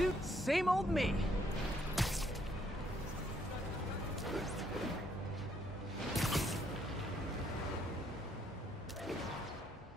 suit, same old me.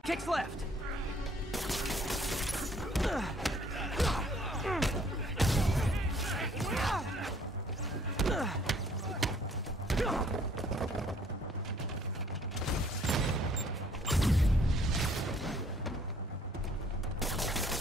Kicks left.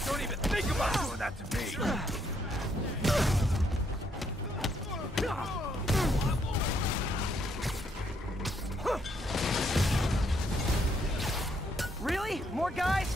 Don't even think about doing that to me! Really? More guys?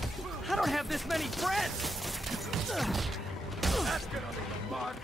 I don't have this many friends. That's gonna a mark!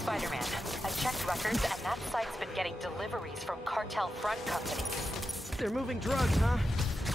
Spider-Man, I checked records and that site's been getting deliveries from cartel front companies. They're moving drugs, huh?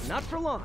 Not for long.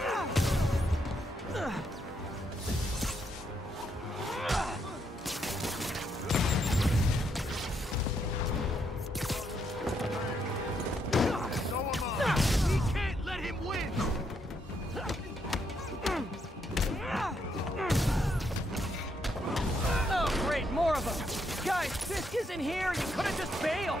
Guys, Fisk isn't here. You could have just bailed.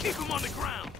Keep him on the ground!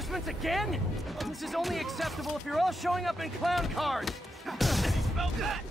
Reinforcements again? This is only acceptable if you're all showing up in clown cars. Smell that?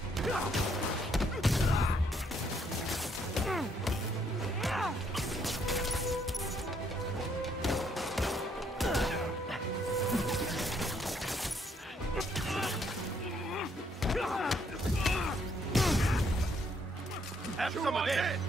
Have some of this!